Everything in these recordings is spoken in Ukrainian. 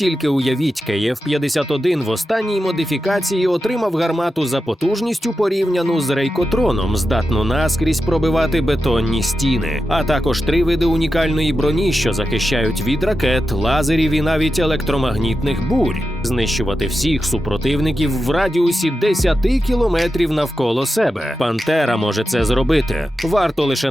Тільки уявіть, КФ-51 в останній модифікації отримав гармату за потужністю порівняну з рейкотроном, здатну наскрізь пробивати бетонні стіни, а також три види унікальної броні, що захищають від ракет, лазерів і навіть електромагнітних бурь, знищувати всіх супротивників в радіусі 10 кілометрів навколо себе. Пантера може це зробити. Варто лише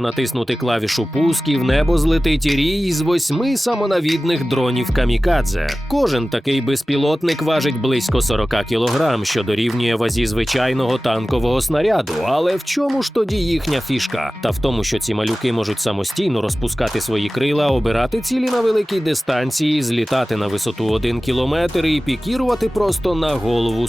натиснути клавішу пуск і в небо злетить рій з восьми самонавідних дронів камікадзе. Кожен такий безпілотник важить близько 40 кілограм, що дорівнює вазі звичайного танкового снаряду. Але в чому ж тоді їхня фішка? Та в тому, що ці малюки можуть самостійно розпускати свої крила, обирати цілі на великій дистанції, злітати на висоту 1 кілометр і пікірувати просто на голову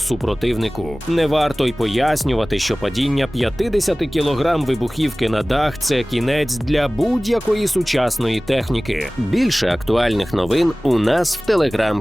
супротивнику. Не варто й пояснювати, що падіння 50 кілограм вибухівки на дах це кінець для будь-якої сучасної техніки. Більше актуальних новин у нас в телеграм